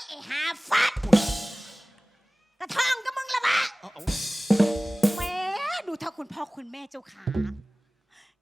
ยไอ้หาฟัดกระท่องก็มึงละบะเอาเอาแหม่ดูถ้าคุณพ่อคุณแม่เจ้าขา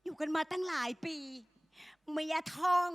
อยู่กันมาตั้งหลายปี เมียทอง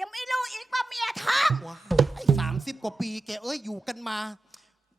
ยังไม่รู้อีกว่าเมียทองว้าไอ้สามสิบกว่าปีแกเอ้ยอยู่กันมา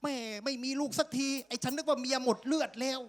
แม่ไม่มีลูกสักที ไอ้ฉันนึกว่าเมียหมดเลือดแล้ว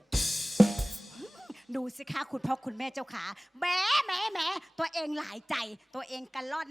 ดูสิคะคุณพ่อคุณแม่เจ้าขาแหม่แหม่แหม่ตัวเองหลายใจ ตัวเองกันล่อน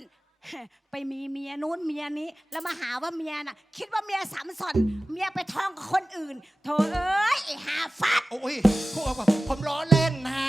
ไปมีเมียนู้นเมียนี้ แล้วมาหาว่าเมียน่ะ คิดว่าเมียสามสอนเมียไปท้องกับคนอื่นโถเอ้ยไอ้หาฟัดโอ้ยพวกว่าผมล้อเล่นนะ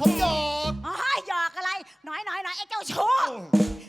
ผมหยอกอ๋อหยอกอะไร น้อยน้อยน้อยไอ้เจ้าชู้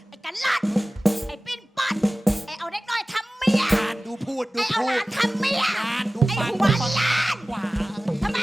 ไอ้กันล่อนไอ้ปิ้นป้อนไอ้เอาเด็กน้อยทำเมียอ่านดูพูดดูไอ้เอาพูหดลานทำเมียอ่านดูไอ้ฟังหัวดูฟังล้านว้าทำไม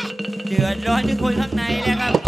เดือดร้อนที่คนข้างในเลยครับ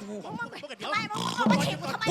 มึงด่ากูมึงมึงทำไมมึงออกมาเทพมึงทำไม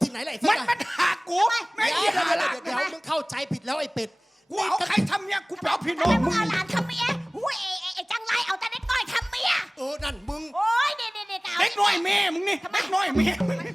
ที่ไหนล่ะไอ้สัมันนดานมันหากูไม่เดี๋ยวยี่เดี๋ยวหาเดี๋ยวละเดี๋ยวมึงเข้าใจผิดแล้วไอ้เป็ดกูเอาใครทำเมียกูไปเอาพี่ทำน้อไมงมึมึงงเอาหลานทำเมียหุ้ยไอ้ไอ้ไอ้จังไรเอาแต่เด็กน้อยทำเมียเออนั่นมึงโอ้ยเด็กเด็กเด็กเอาเด็กน้อยแม่มึงนี่เด็กน้อยแม่มึงนี่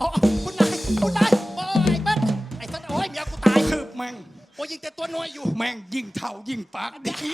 อ๋อคุณนายคุณนายโอ้ยเบิ้ลไอ้สันโอ้ยเมียกูตายคือแม่งโอ้ยยิงแต่ตัวน้อยอยู่แม่งยิงเท่ายิงปากดี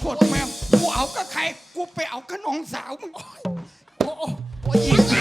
โคตรแม่งกูเอาก็ใครกูไปเอากับน้องสาวมึงโอ้โอ้โอ้ยยิง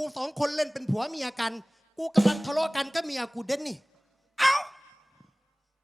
กูสองคนเล่นเป็นผัวเมียกัน กูกำลังทะเลาะกันก็เมียกูเด่นนี่ เอ้า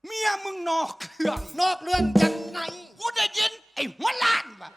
เมียมึงนอกเครื่อง นอกเรื่องยังไง กูได้ยิน ไอ้หัวล้านว่ะ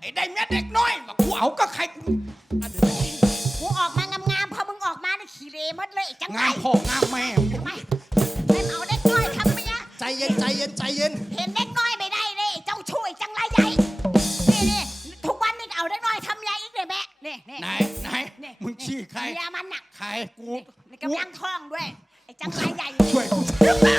ไอ้ได้เมียเด็กน้อยว่ะกูเอาก็ใครกูอะเดี๋ยวนะกูออกมางามๆ พอมึงออกมาเนี่ยขี่เรหมดเลยไอ้จังไรงานพ่องานแม่มึงทำไมเล่นเอาเด็กน้อยทำเมียใจเย็นใจเย็นใจเย็น เห็นเด็กน้อยไม่ได้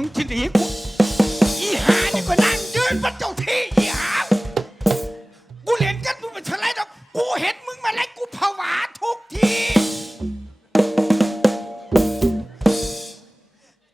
มึงที่หนีกูอีหานี่ก็นั่งยืนบนเจ้าที่อีหากูเห็นกันมึงเป็นอะไรดอกกูเห็นมึงมาแล้วกูผวาทุกที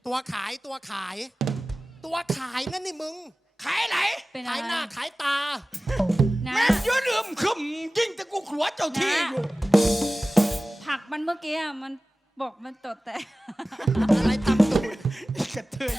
ตัวขายตัวขาย ตัวขายนั่นนี่มึง ขายไหนเป็นอะขายไรหน้าขายตา นะ แม่งยืนลืมขึ้นยิ่งแต่กูขัวเจ้าที่อยู่ผักมันเมื่อกี้อะมันบอกมันตดแต่ อะไรตำตูดอี กระเทย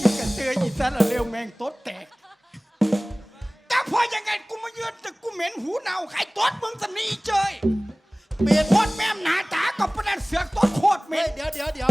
อีกระเทยอีสันละเร็วแมงตดแตกแต่พอยังไงกูมาเยือนแต่กูเหม็นหูเน่าใครตดมึงสำนีเจยเปลี่ยนโคตรแม่มหนาตากับประดันเสือกตดโคตรเหม็เฮ้ยนเดี๋ยวเดี๋ยวเดี๋ยว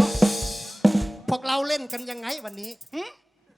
พวกเราเล่นกันยังไงวันนี้ หึ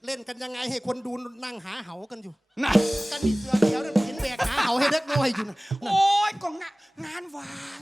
เล่นกันยังไงให้คนดูนั่งหาเหากันอยู่ น่ะกันมีเสื้อเขียวนั่นเห็นแบกหาเหาให้เล็กน้อยอยู่นะโอ้ยก็งานงานวาง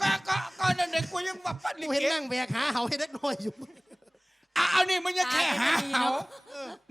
ก็ก็ก็นั่นเด็กกูยังว่าปั้นลิกูเห็นเก นั่งแบกหาเหาให้เล็กน้อยอยู่ อะเอานี่มันยังแค่หาเหา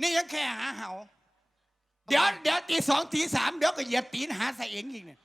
นี่ยังแค่หาเหาเดี๋ยวเดี๋ยวตีสองตีสามเดี๋ยวก็เหยียดตีนหาใส่เองอีกเนี่ย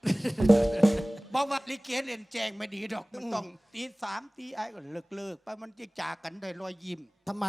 บอกว่าลิเกเรียนแจงไม่ดีดอกมันต้องตีสามตีไอ้ก็เลิกเลิกๆไปมันจะจากกันด้ยรอยยิ้มทำไม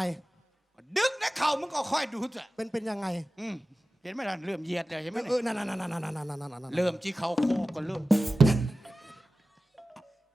ดึกนะเข่ามันก็ค่อยดูจ้ะเป็นเป็นยังไงอืมเห็นไหมล่ะเริ่มเหยียดเลยเห็นไหมเออเนี่ยนั่นนั่นนั่นนั่นนั่นนั่นนั่นเริ่มที่เขาโคกก็เริ่ม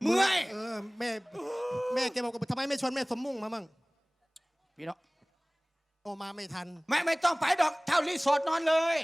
เมื่อย เออแม่แม่แกบอกว่าทำไมไม่ชวนแม่สมมุ่งมามั่ง พี่น้องโอมาไม่ทัน ไม่ไม่ต้องไปดอกเท่ารีสอร์ทนอนเลย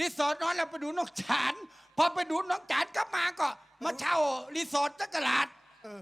รีสอร์ทนอนแล้วไปดูน้องจานพอไปดูน้องจานกลับมาก็มาเช่ารีสอร์ทจักรลาดเออ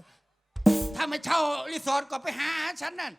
ถ้าไม่เช่ารีสอร์ทก็ไปหาฉันนั่น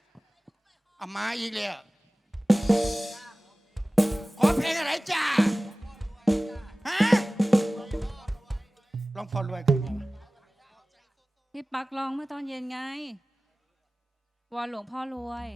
เอามาอีกเลยขอเพลงอะไรจ้าฮะลองพอรวยกันพี่ปักร้องเมื่อตอนเย็นไง วอนหลวงพ่อรวย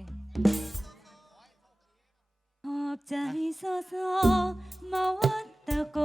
ขอบใจโซโซมาวัดตะโก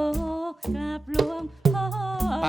กราบหลวงพ่อไป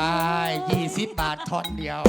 ยี่สิบบาททอนเดียว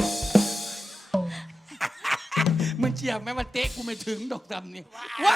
มึงเจียบไหมมันเตะกูไม่ถึงดอกดำนี่ว้า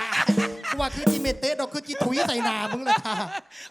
กูว่าคือจีเมเตะดอกคือจีถุยใส่หนามึงเลยค่ะ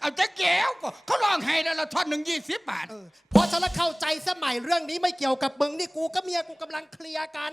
เอาจะแก้วก็เขาลองให้แล้วละทอนหนึ่งยี่สิบบาท เออเพราะฉันละเข้าใจสมัยเรื่องนี้ไม่เกี่ยวกับมึงนี่กูกับเมียกูกำลังเคลียร์กัน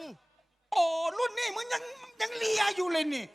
โอ้รุ่นนี้มึงยังยังเลียอยู่เลยนี่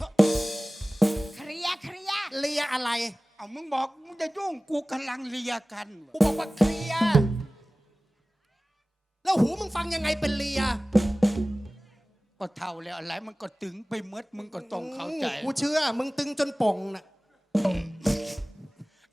เคลียร์เคลียร์เลียอะไร เอามึงบอกมึงจะยุ่งกูกำลังเลียกันกูบอกว่าเคลียร์แล้วหูมึงฟังยังไงเป็นเลียก็เท่าแล้วอะไรมันก็ตึงไปเมดมึงก็ต้องเข้าใจ กูเชื่อ มึงตึงจนป่องน่ะ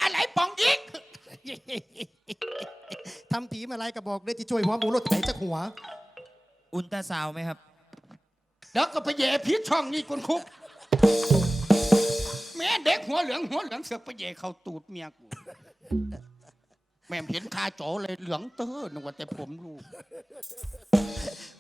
อะไรปองยิกทำผีมาอะไรกับบอกเลยที่ช่วยหัวหมูรถไถจากหัว อุลตราซาวด์ไหมครับ แล้วก็ไปแย่พิษช่องนี่คุณคุก แม่เด็กหัวเหลืองหัวเหลืองเสือกไปแย่เข้าตูดเมียกูแม่เห็นคาโจเลยเหลืองเตอร์นึกว่าแต่ผมรู้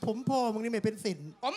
ผมพ่อมึงนี่ไม่เป็นสินผม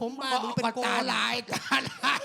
ผมบ้านมึงเป็นก็ก้อตานลายตาลาย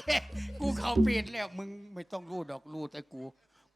กูเข้าเปลี่ยนแล้วมึงไม่ต้องรู้ดอกรู้แต่กู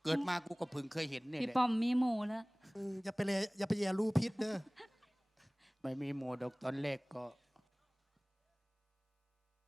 เกิดมากูก็เพิ่งเคยเห็นเนี่ยพี่แหละ ป้อมมีหมูแล้ว อืมอย่าไปเลยอย่าไปแย่รูพิษเด้อ ไม่มีโมดอกตอนแรกก็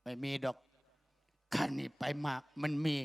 ไม่มีดอกขันนี้ไปมามันมี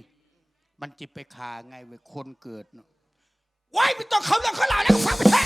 มันจิไปขาไงเว้ยคนเกิดเนาะว้ายไม่ต้องเขาเรื่องเขาเล่าแล้วก็ฟังไปแท้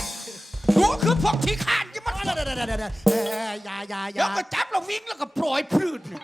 ดูคือพวกที่ขานที่มันเดี๋ยวเดี๋ยวเดี๋ยวเดี๋ยวเอ่ออย่าอย่าอเดี๋ยย่าวก็จับเราวิ่งแล้วก็ปล่อยพืชเนี่ย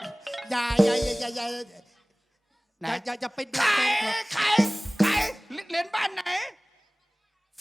อย่าอย่าอย่าอย่าอย่าอย่านะอย่าอย่าไปดูใครเฟซใครใครเรียนบ้านไหน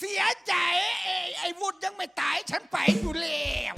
เสียใจไอ้ไอ้วุฒิยังไม่ตายฉันไปอยู่แล้ว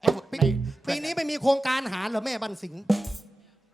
ไอ้วุฒิปีไหนปีนี้ไม่มีโครงการหารเหรอแม่บันสิงห์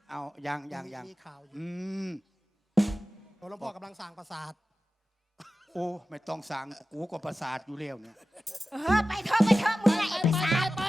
เอายังยังยังมีข่าวอยู่อืมหลวงพ่อกำลังสร้างปราสาท โอ้ไม่ต้องสั่งกูก็ประสาทอยู่แล้วเนี่ยเออไปเถอะไปเถอะมึงไงไอ้ปีศาจไป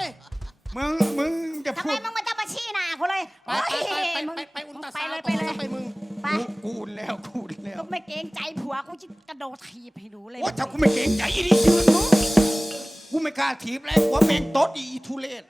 มึงมึงจะทำพูไมดมึงไม่ต้องมาชี้หน้ากูเลยไปไปไปมึงไปไปอุลตราไปซาวเลยด์ไปเลยต่อไปมึง ไปกูกูนแล้วกูนแล้วก็ไม่เกรงใจผัวกูจะกระโดดถีบให้ดูเลยโอ้ถ้ากูไม่เก่งใจอีนี่ยืนเนาะกูไม่กล้าถีบเลยหัวแมงโต๊ดอีทุเรศ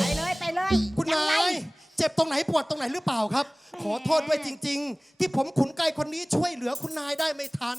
ไปเลยไปเลยคุณยังนาไง ย เจ็บตรงไหนปวดตรงไหนหรือเปล่าครับ ขอโทษไว้จริง ๆ ที่ผมขุนไกลคนนี้ช่วยเหลือคุณนายได้ไม่ทัน